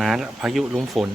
มาแล้วพายุลุมฝน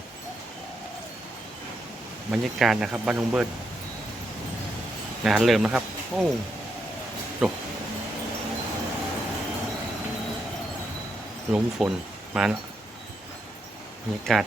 บรรยากาศนะครับบ้านลุงเบิร์ดนะเริ่มนะครับ โอ้โดลมฝนมาแล้วบรรยากาศ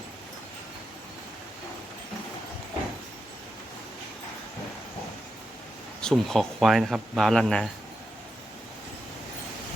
สุ่มคอควายนะครับบาลันนะ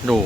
ดู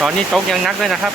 ตอนนี้ตกยังนักเลยนะครับ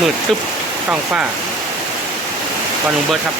มืดตึ๊บต้องฟ้าบอลลุงเบิร์ดครับ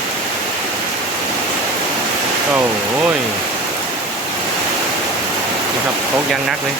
โอ้ยนี่ครับตกยังนักเลย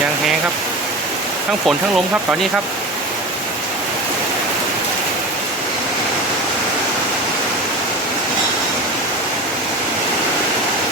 ยางแห้งครับ ทั้งฝนทั้งลมครับตอนนี้ครับ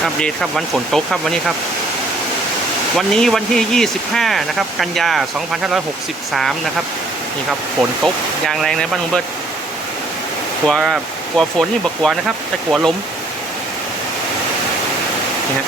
อัปเดตครับวันฝนตกครับวันนี้ครับ วันนี้วันที่ 25 นะครับ กันยา 2563 นะครับ นี่ครับฝนตกยางแรงในบ้านลุงเบิร์ดกลัวกลัวฝนนี่บกกลัวนะครับ แต่กลัวลมนี่ฮะ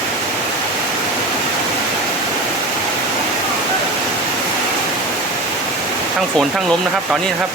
ทั้งฝนทั้งลมนะครับ ตอนนี้นะครับ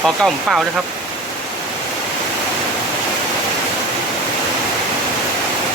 พอเก้าผมเปล่านะครับ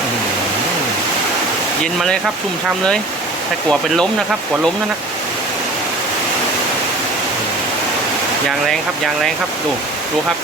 อืม เย็นมาเลยครับชุ่มช่ำเลยแต่กลัวเป็นล้มนะครับกลัวล้มนั่นนะยางแรงครับยางแรงครับดูดูครับ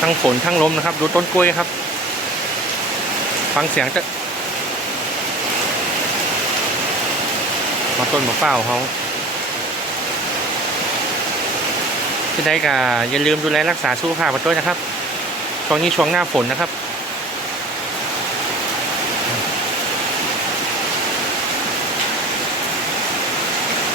ทั้งฝนทั้งลมนะครับ ดูต้นกล้วยครับ ฟังเสียงจะมาต้นมะเป้าวเขาที่ได้ก็อย่าลืมดูแลรักษาสุขภาพกันด้วยนะครับ ช่วงนี้ช่วงหน้าฝนนะครับ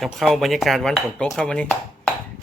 กับเข้าวบรรยากาศวันฝนตกครับวันนี้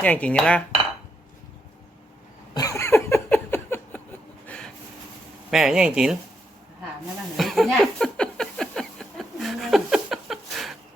แย่งกินยังล่ะแม่แย่งกินหานั่นน่ะเนี่ย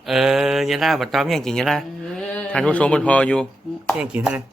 เออยาล่าบัดตอมแย่งกินยาล่าเออ ทานผู้ชมบนพออยู่แย่งกินเท่านั้น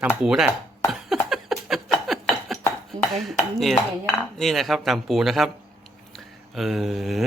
ทำปูได้นี่นี่นะครับตามปูนะครับ เอ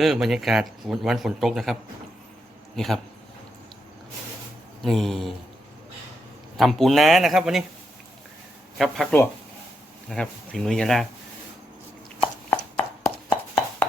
อบรรยากาศวันฝนตกนะครับ นี่ครับ นี่ตำปูน้านะครับ วันนี้ ครับพักลวกนะครับฝีมือยาดา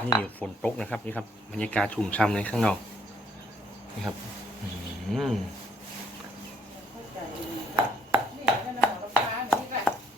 นี่ฝนตกนะครับนี่ครับบรรยากาศชุ่มช่ำเลยข้างนอกนี่ครับ อืม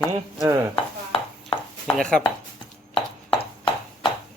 อืมเออ นี่นะครับ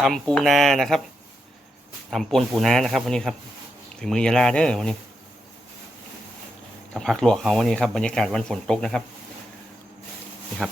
ตำปูนานะครับตำปนปูนานะครับ วันนี้ครับฝีมือยาลาเด้อวันนี้กับผักลวกเขาวันนี้ครับบรรยากาศวันฝนตกนะครับนี่ครับ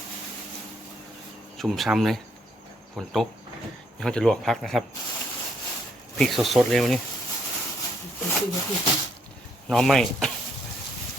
ชุ่มช่ำเลยฝนตกนี่เขาจะลวกพักนะครับพริกสดๆเลยวันนี้น้องไม่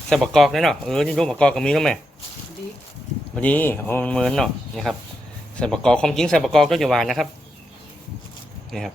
ใส่บะกอกได้เนาะเออนี่รูปบะกอกก็มีแล้วแม่ ดีวันนี้โอ้มันเหมือนเนาะนี่ครับใส่บะกอกความจริงใส่บะกอบกต้องอย่าหวานนะครับนี่ครับ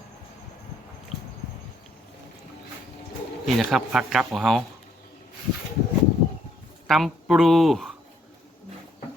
นี่นะครับผักกับของเขาตำปู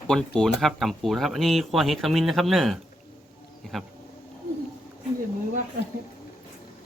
ปนปูนะครับตำปูนะครับ อันนี้ขั้วเห็ดขมิ้นนะครับเนอะนี่ครับ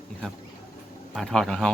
นี่ครับปลาทอดของเขา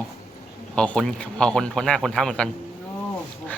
พอคนพอคนทนหน้าคนทำเหมือนกัน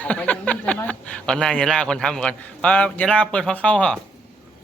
อ้ออกไปอย่างนี้ใช่ไหมตอนหน้ายาล่าคนทำเหมือนกันป้ายาล่าเปิดพอเข้าเหรอ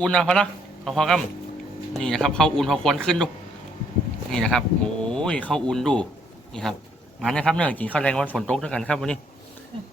อุ่นนะพอนะเอาพอกันนี่นะครับเข้าอุ่นพอควรขึ้นดู นี่นะครับโอ้ยเข้าอุ่นดูนี่ครับมานะครับเนี่ยกินข้าวแรงวันฝนตกด้วยกันครับวันนี้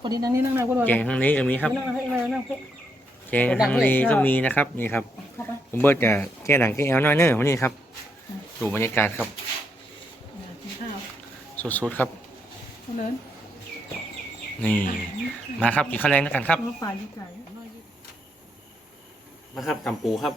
คนนี้นั่งนี่นั่งไหนก็ได้แกงทางนี้ก็มีครับนั่งให้มานั่งเพื่อแกงทางนี้ก็มีนะครับนี่ครับเข้าไปผมเบิร์ดจะแก้หนังแก้แอลน้อยเนอะวันนี้ครับดูบรรยากาศครับกินข้าวสุดๆครับเดิน นี่มาครับกินข้าวแรงด้วยกันครับรถไฟยิ่งไกลนะครับตำปูครับ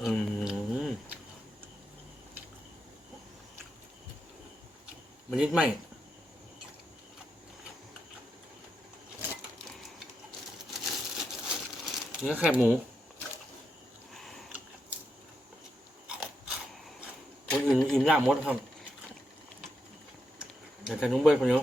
อืมมันนิดไหมเนื้อแคบหมูคนอื่นอิ่มลากมดครับ เดี๋ยวจะนุ่มเบิร์ดคนเดียว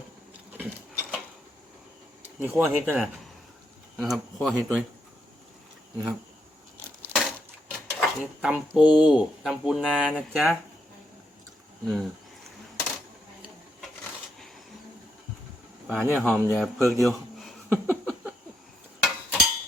มีขั้วเฮ็ดด้วยนะนะครับขั้วเฮ็ดตัวนี้นะครับนี่ตำปูตำปูนานะจ๊ะอืมปลาเนี่ยหอมอย่าเพิกเดียว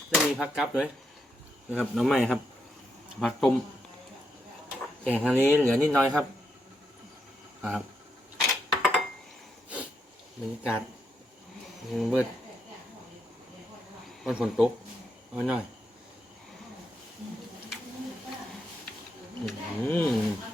จะมีผักกับด้วยนะครับน้ำใหม่ครับผักต้มแกงทะเลเหลือนิดหน้อยครับครับ บรรยากาศยังเบิดวันฝนตกเอาหน่อยอืม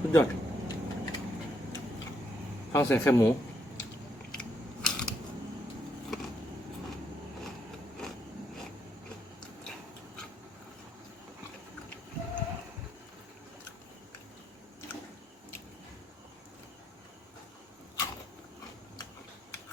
สุดยอดข้าวใส่ไข่หมู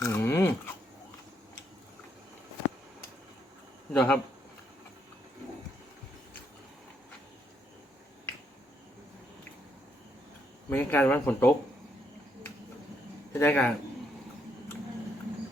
อืมเดี๋ยวครับบรรยากาศวันฝนตกจะได้กัน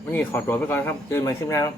วันนี้ขอตัวไปก่อนครับ เจอกันใหม่คลิปหน้าครับ